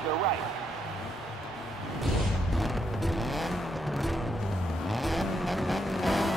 left or right.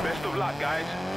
Best of luck, guys.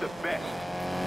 the best.